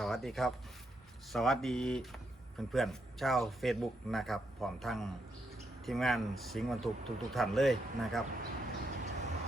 สวัสดีครับ สวัสดีเพื่อนๆชาว Facebook นะครับพร้อมทั้งทีมงานสิงห์วันทุกทุกทุกๆท่านเลยนะครับ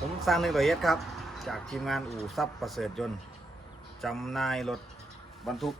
ผมสร้างหนึ่งรอยเอ็ดครับ จากทีมงานอู่ซับประเสริฐยนต์จำหนายรถบรรทุก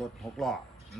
รถหกล้อ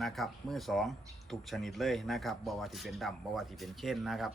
นะครับมือสองทุกชนิดเลยนะครับบว่าที่เป็นดำบว่าที่เป็นเช่นนะครับ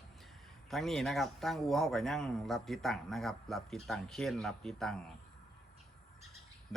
ทั้งนี้นะครับตั้งอู่เฮากับยังรับติดตั้งนะครับรับติดตั้งเช่นรับติดตั้ง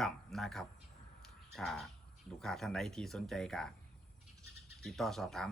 ดำนะครับถ้า ลูกค้าท่านใดที่สนใจกะติดต่อสอบถาม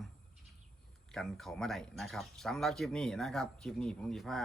กันเขามาได้นะครับสำหรับคลิปนี้นะครับคลิปนี้ผมจะพา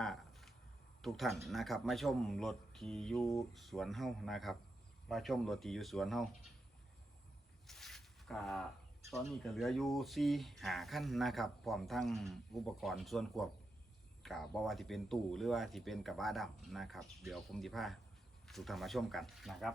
ทุกท่านนะครับมาชมรถที่อยู่สวนเฮานะครับ มาชมรถที่อยู่สวนเฮากะตอนนี้ก็เหลืออยู่สี่หาขั้นนะครับพร้อมทั้งอุปกรณ์ส่วนควบกับบ่ว่าที่เป็นตู้หรือว่าที่เป็นกระบะดำนะครับ เดี๋ยวผมจะพาทุกท่านมาชมกันนะครับ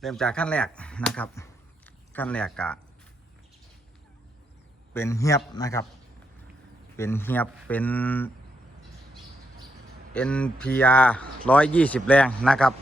เริ่มจากขั้นแรกนะครับขั้นแรกกะเป็นเฮียบนะครับ เป็นเฮียบเป็น NPR 120 แรงนะครับ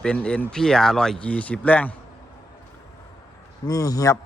เป็น NPR 120 แรง มีเฮียบ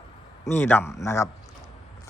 มีดำนะครับ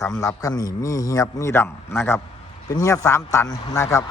สำหรับขั้นนี้มีเฮียบมีดำนะครับ เป็นเฮียบ 3 ตันนะครับ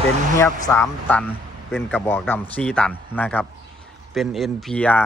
เป็นเฮียบ 3 ตัน เป็นกระบอกดำ4ตันนะครับ เป็น NPR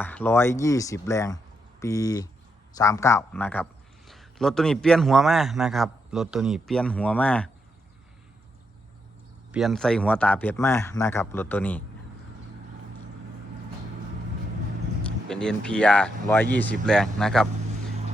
120 แรงปี 39 นะครับรถตัวนี้เปลี่ยนหัวมานะครับรถตัวนี้เปลี่ยนหัวมาเปลี่ยนใส่หัวตาเพชรมานะครับรถตัวนี้ เป็น NPR 120 แรงนะครับ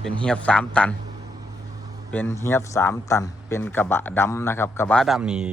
เป็นเฮียบ 3 ตัน เป็นเฮียบ 3 ตัน เป็นกระบะดำนะครับ กระบะดำนี่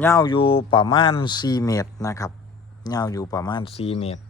เงาอยู่ประมาณ 4 เมตรนะครับ ยาวอยู่ประมาณ 4 เมตร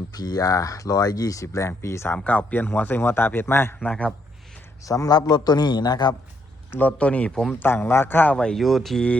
NPR 120 แรงปี 39 เปลี่ยนหัวใส่หัวตาเพชรมานะครับสำหรับรถตัวนี้นะครับ รถตัวนี้ผมตั้งราคาไว้อยู่ที่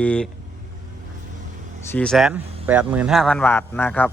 485,000 บาทนะครับ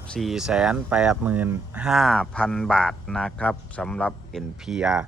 485,000 บาทนะครับสำหรับ NPR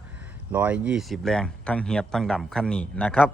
120 แรง ทั้งเหียบทั้งดำคันนี้นะครับ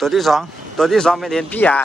ตัวที่สองตัวที่สองเป็น NPR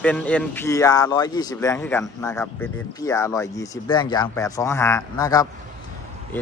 เป็น NPR 120 แรงขึ้นกันนะครับ เป็น NPR 120 แรงยาง 825 นะครับ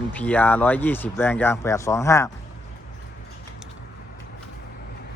NPR 120 แรงยาง 825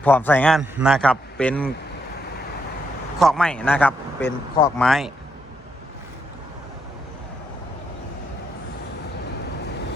พร้อมใส่งานนะครับ เป็นคอกไม้นะครับ เป็นคอกไม้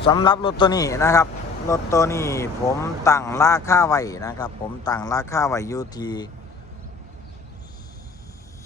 สำหรับรถตัวนี้นะครับ รถตัวนี้ผมตั้งราคาไว้นะครับ ผมตั้งราคาไว้อยู่ที่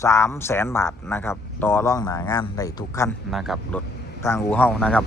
สามแสนบาทนะครับต่อร่องหนางานได้ทุกขั้นนะครับรถทางอูเฮานะครับ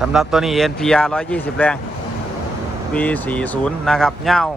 สำหรับตัวนี้ NPR 120 แรงปี40 นะครับยาว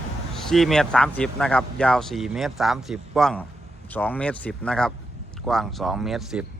4เมตร30นะครับยาว4เมตร30 กว้าง2เมตร10นะครับกว้าง2เมตร10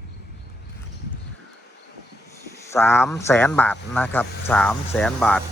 สามแสนบาทนะครับสามแสนบาท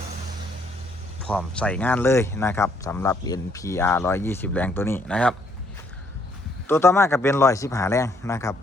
พร้อมใส่งานเลยนะครับสำหรับ NPR 120 แรงตัวนี้นะครับ ตัวต่อมาก็เป็น115แรงนะครับ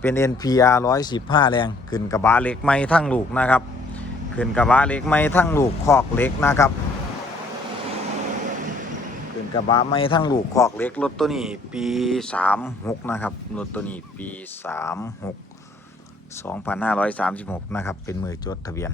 เป็น NPR 115 แรงขึ้นกระบะเล็กไม้ทั้งลูกนะครับ ขึ้นกระบะเล็กไม้ทั้งลูกคอกเล็กนะครับขึ้นกระบะไม้ทั้งลูกคอกเล็กรถตัวนี้ปี 36 นะครับรถตัวนี้ปี 36 2536 นะครับ เป็นมือจดทะเบียน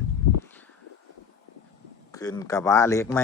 ขึ้นกระบะเล็กไหม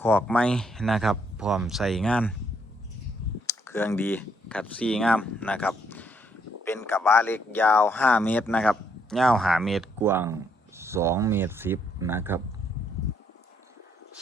ขอกไหมนะครับ พร้อมใส่งาน เครื่องดีขัดซีงามนะครับ เป็นกระบะเล็กยาว 5 เมตรนะครับยาว5เมตรกว้าง 2 เมตร10นะครับ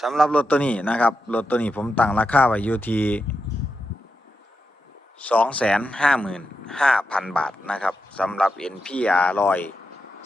สำหรับรถตัวนี้นะครับรถตัวนี้ผมตั้งราคาไว้อยู่ที่ สองแสนห้าหมื่นห้าพันบาทนะครับสำหรับ NPR ลอย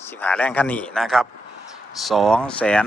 สิบหาแรงคันนี้นะครับสองแสน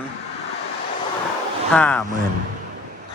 ห้าหมื่น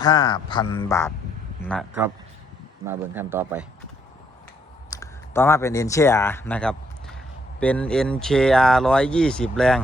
ห้าพันบาทนะครับ มาเบิ่งขั้นต่อไป ต่อมาเป็น NCR นะครับ เป็น NCR 120แรง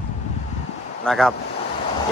นะครับ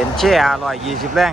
NCR 120แรง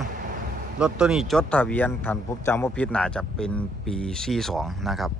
รถตัวนี้จดทะเบียนท่านผมจำว่าผิดน่าจะเป็นปี 42 นะครับ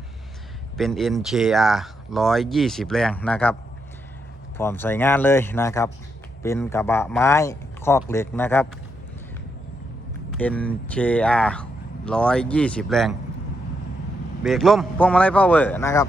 เป็น NKR 120 แรงนะครับพร้อมใส่งานเลยนะครับ เป็นกระบะไม้คอกเหล็กนะครับ NJR 120 แรง เบรกลมพวงมาลัยพาวเวอร์นะครับ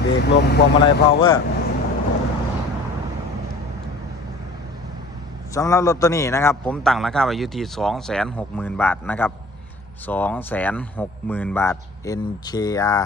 เบรกลมพวงมาลัยพาวเวอร์สำหรับรถตัวนี้นะครับ ผมตั้งราคาไว้อยู่ที่260,000 บาทนะครับ 260,000 บาท NKR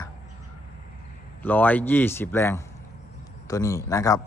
120แรงตัวนี้นะครับ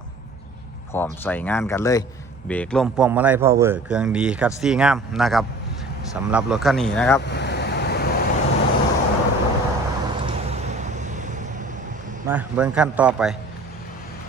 พร้อมใส่งานกันเลย เบรกลมพวงมาลัยพาวเวอร์เครื่องดีคัดซี่งามนะครับสำหรับรถคันนี้นะครับ มาเบิ่งขั้นต่อไป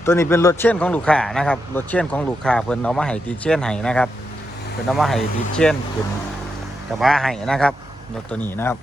ตัวนี้เป็นรถเช่นของลูกค้านะครับรถเช่นของลูกค้าเพิ่นเอามาให้ตีเช่นให้นะครับเพิ่นเอามาให้ตีเช่นเป็นกระบะให้นะครับรถตัวนี้นะครับ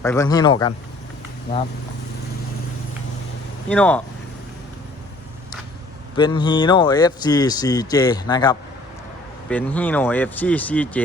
ไปเบิ่งฮีโน่กันนะครับ ฮีโน่เป็นฮีโน่ FC CJ นะครับ เป็นฮีโน่ FC CJ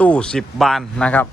ตู้ 10 บานนะครับ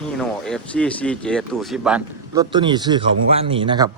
ฮีโน่ FC CJ ตู้ 10 บาน รถตัวนี้ซื้อขาเมื่านนี้นะครับ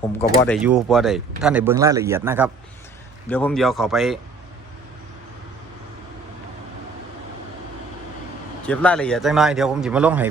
ผมก็บ่ได้อยู่บ่ได้ท่านได้เบิ่งรายละเอียดนะครับ เดี๋ยวผมเดี๋ยวเขาไปเก็บรายละเอียดจังหน่อยเดี๋ยวผมจะมาลงให้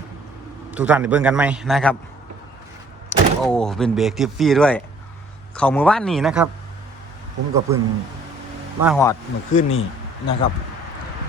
ทุกท่านได้เบิ่งกันไหมนะครับ โอ้เป็นเบรกทิฟฟี่ด้วย เข้ามือบ้านนี่นะครับ ผมก็เพิ่งมาหอดเมื่อคืนนี้นะครับ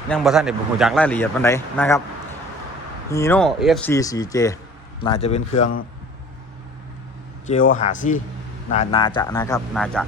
ยังบ่ท่านได้บอกจากรายละเอียดปานใดนะครับฮีโน่ FC 4J น่าจะเป็นเครื่องเจโอหาซี่นานาจะนะครับน่าจะ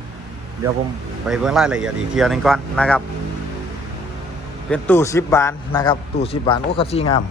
เดี๋ยวผมไปเบิ่งรายละเอียดอีกเทียหนึงก่อนนะครับ เป็นตู้สิบบานนะครับตู้สิบบานโอ้คัดซี่งาม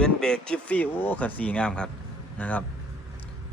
เป็นเบรกทิฟฟี่โอ้คัดซี่งามครับนะครับ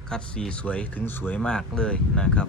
คัดซีสวยถึงสวยมากเลยนะครับ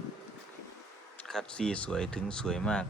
คัดซีสวยถึงสวยมาก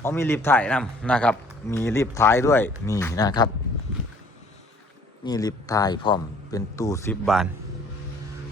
เอามีลิฟต์ถ่ายนำนะครับ มีลิฟต์ท้ายด้วยนี่นะครับ นี่ลิฟต์ท้ายพร้อมเป็นตู้สิบบาน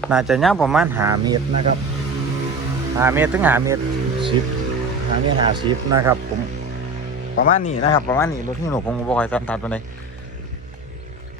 น่าจะยาวประมาณหาเมตรนะครับหาเมตรถึงหาเมตรสิบหาเมตรหาสิบนะครับ ผมประมาณนี้นะครับ ประมาณนี้รถที่หนูผมบอกให้สันทัดไปเลย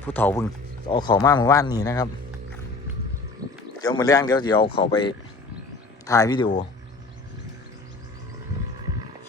ผู้เฒ่าเพิ่งเอาเขามาเมื่อวานนี้นะครับ เดี๋ยวมือแรงเดี๋ยวเดี๋ยวเขาไปถ่ายวิดีโอ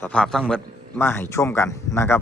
สภาพทั้งหมดมาให้ชมกันนะครับ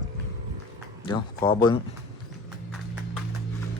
เดี๋ยวขอเบิ้ง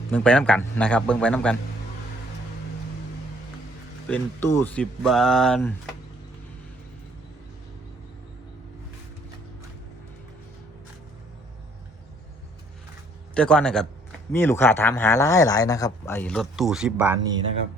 เบิ้งไปน้ำกันนะครับ เบิ้งไปน้ำกัน เป็นตู้สิบบานแต่ก่อนน่ะก็ มีลูกค้าถามหาหลายหลายนะครับ ไอ้รถตู้สิบบานนี้นะครับ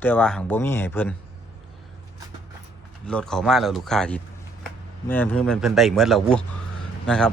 แต่ว่าหังบ่มีให้เพิ่นรถเขามาแล้วลูกค้าที่แม่นเพิ่นเป็นเพิ่นได้เหมือนเราบุนะครับ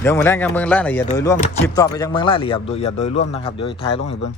เดี๋ยวมาแรงกันเมืองรายละเอียดโดยร่วมคลิปต่อไปยังเมืองรายละเอียดโดยละเอียดโดยร่วมนะครับเดี๋ยวถ่ายลงให้เบิ่ง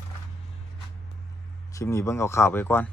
คลิปนี้เบิ่งเอาข่าวๆไปก่อน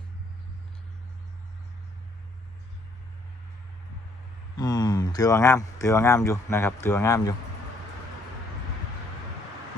อืม ถือว่างามถือว่างามอยู่นะครับถือว่างามอยู่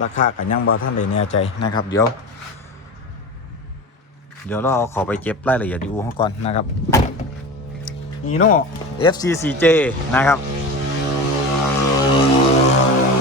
ราคากันยังบ่ท่านได้แน่ใจนะครับ เดี๋ยว เดี๋ยวเราขอไปเก็บรายละเอียดอยู่เขาก่อนนะครับนีโน่ FCCJ นะครับ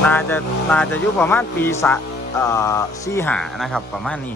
น่าจะน่าจะอยู่ประมาณปีสะเอ่อสี่หานะครับ ประมาณนี้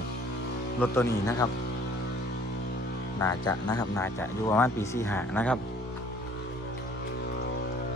รถตัวนี้นะครับน่าจะนะครับน่าจะอยู่ประมาณปีสี่หานะครับ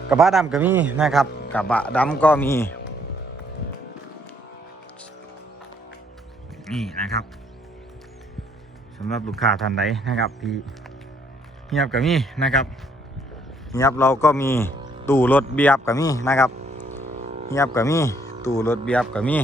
กระบะดำก็มีนะครับกระบะดำก็มีนี่นะครับสำหรับลูกค้าท่านใดนะครับที่เงียบก็มีนะครับเงียบเราก็มีตู้รถเบียบก็มีนะครับเงียบก็มีตู้รถเบียบก็มี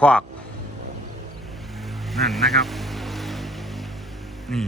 ควักนั่นนะครับ นี่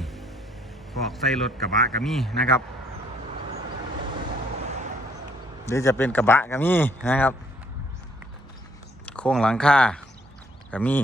ควักใส่รถกระบะก็มีนะครับ หรือจะเป็นกระบะก็มีนะครับ โค้งหลังคาก็มี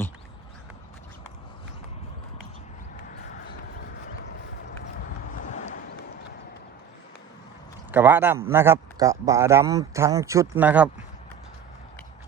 กระบะดำนะครับกระบะดำทั้งชุดนะครับ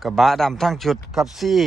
กระบะดำทั้งชุดคัดซี่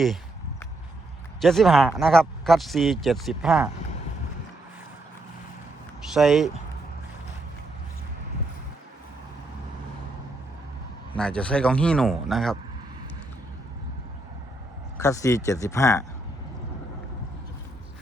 เจ็ดสิบห้านะครับคัดซี่เจ็ดสิบห้าใส่ น่าจะใช้ของฮีโน่นะครับคัสซีเจ็ดสิบห้า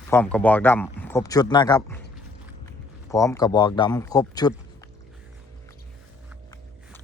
พร้อมกระบอกดำครบชุดนะครับ พร้อมกระบอกดำครบชุด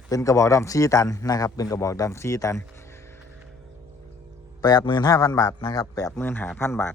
เป็นกระบอกดำซีตันนะครับ เป็นกระบอกดำซีตันแปดหมื่นห้าพันบาทนะครับแปดหมื่นห้าพันบาท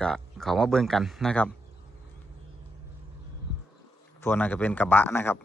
ก็เขามาเบิ่งกันนะครับพวนั้นก็เป็นกระบะนะครับ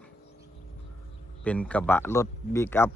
เป็นกระบะรถบิ๊กอัพ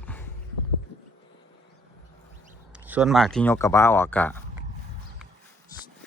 ส่วนมากที่ยกกระบะออกกะ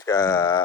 เอ่อ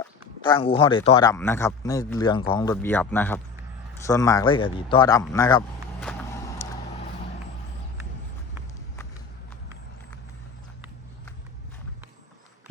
ทางอูเฮาได้ต่อดำนะครับ ในเรื่องของรถบีอัพนะครับ ส่วนมากเลยก็ดีต่อดำนะครับ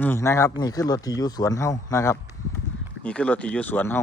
นี่นะครับ นี่คือรถที่อยู่สวนเฮานะครับ นี่คือรถที่อยู่สวนเฮา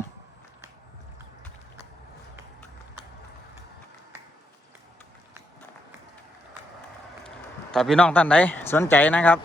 ถ้าพี่น้องท่านใดสนใจนะครับ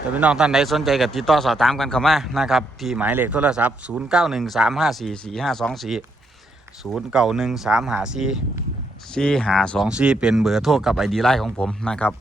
ถ้าพี่น้องท่านใดสนใจกับติดต่อสอบถามกันเข้ามานะครับที่หมายเลขโทรศัพท์ 0 9 1 3 5 4 4 5 2 4 0 9 1 3 5 4 4 5 2 4 เป็นเบอร์โทรกับไอดีไลน์ของผมนะครับ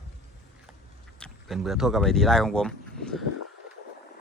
เป็นเบอร์โทรกับไอดีไลน์ของผม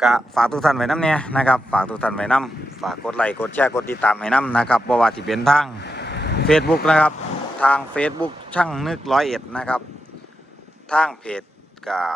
ก็ฝากทุกท่านไว้น้ำเนี่ยนะครับฝากทุกท่านไว้น้ำฝากกดไลค์กดแชร์กดติดตามให้น้ำนะครับบ่ว่าที่เป็นทาง Facebook นะครับทาง Facebook ช่างนึกร้อยเอ็ดนะครับ ทางเพจกับ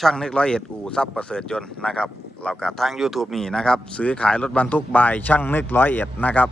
ช่างนึกร้อยเอ็ดอู่ซับประเสริฐยนต์นะครับเรากับทาง YouTube นี่นะครับซื้อขายรถบรรทุกบายช่างนึกร้อยเอ็ดนะครับ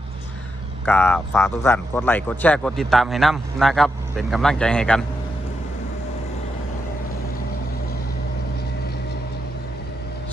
ก็ฝากทุกท่านกดไลค์กดแชร์กดติดตามให้น้ำนะครับ เป็นกำลังใจให้กัน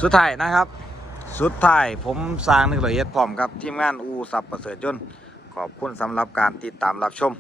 สุดท้ายนะครับ สุดท้ายผมสร้างนึกละเอียดพร้อมครับทีมงานอูสับประเสริฐยนต์ขอบคุณสำหรับการติดตามรับชม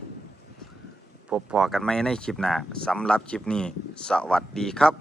พบพอกันไหมในคลิปหน้าสำหรับคลิปนี้ สวัสดีครับ